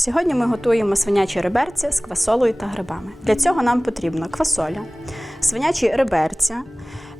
Сьогодні ми готуємо свинячі реберця з квасолою та грибами. Для цього нам потрібна квасоля, свинячі реберця.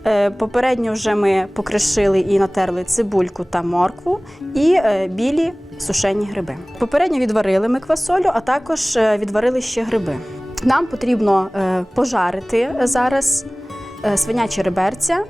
Е, Попередньо вже ми покришили і натерли цибульку та моркву і е, білі сушені гриби. Попередньо відварили ми квасолю, а також е, відварили ще гриби. Нам потрібно пожарити зараз свинячі реберця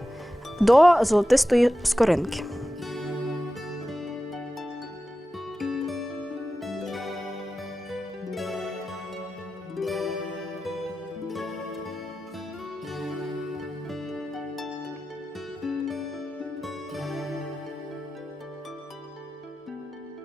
до золотистої скоринки.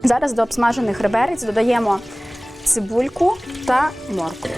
Зараз до обсмажених реберець додаємо цибульку та моркву.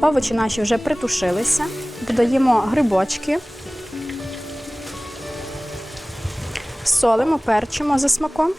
Овочі наші вже притушилися. Додаємо грибочки, солимо, перчимо за смаком.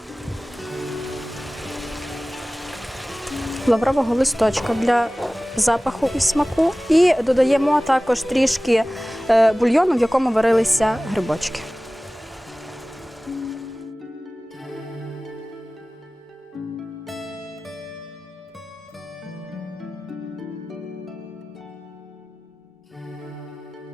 Лаврового листочка для запаху і смаку. І додаємо також трішки е, бульйону, в якому варилися грибочки.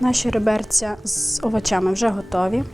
Наші реберця з овочами вже готові.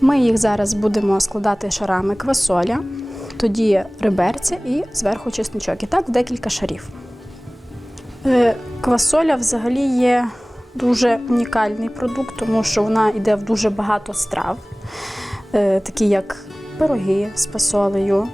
Ми їх зараз будемо складати шарами квасоля, тоді реберця і зверху чесничок. І так декілька шарів. Е, Квасоля взагалі є дуже унікальний продукт, тому що вона йде в дуже багато страв, е, такі як пироги з фасолею.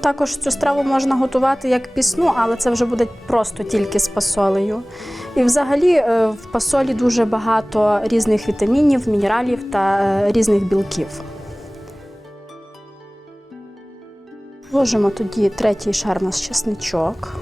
Також цю страву можна готувати як пісну, але це вже буде просто тільки з фасолею. І взагалі е, в пасолі дуже багато різних вітамінів, мінералів та е, різних білків. Вложимо тоді третій шар на чесничок.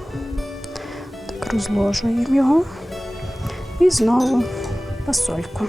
Так розложуємо його. І знову пасольку.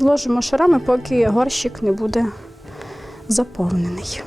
Ложимо шарами, поки горщик не буде заповнений.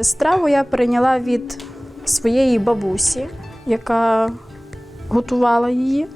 Страву я прийняла від своєї бабусі, яка готувала її,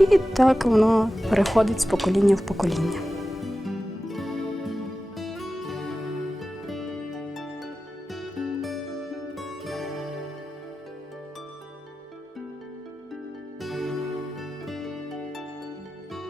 і так воно переходить з покоління в покоління.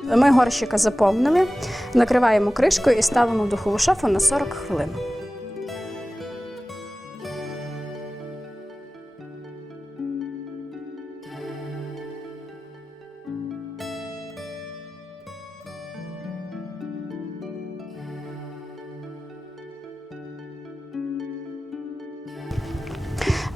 Ми горщика заповнили, накриваємо кришкою і ставимо в духову шафу на 40 хвилин.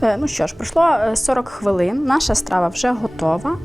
Е, Ну що ж, пройшло е, 40 хвилин. Наша страва вже готова.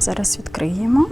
Зараз відкриємо.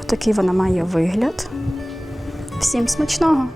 Отакий вона має вигляд. Всім смачного!